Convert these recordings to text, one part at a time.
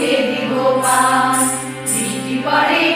সে দিগপান সৃষ্টি পারে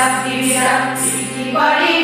Santi, Santi, Santi, Santi,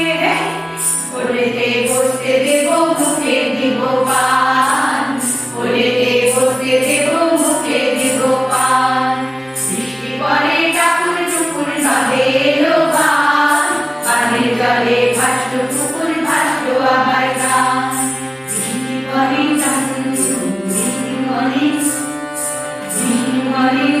Zini Vare,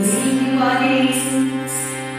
Zini Vare,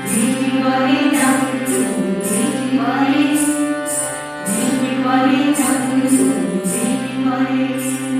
Zini Vare,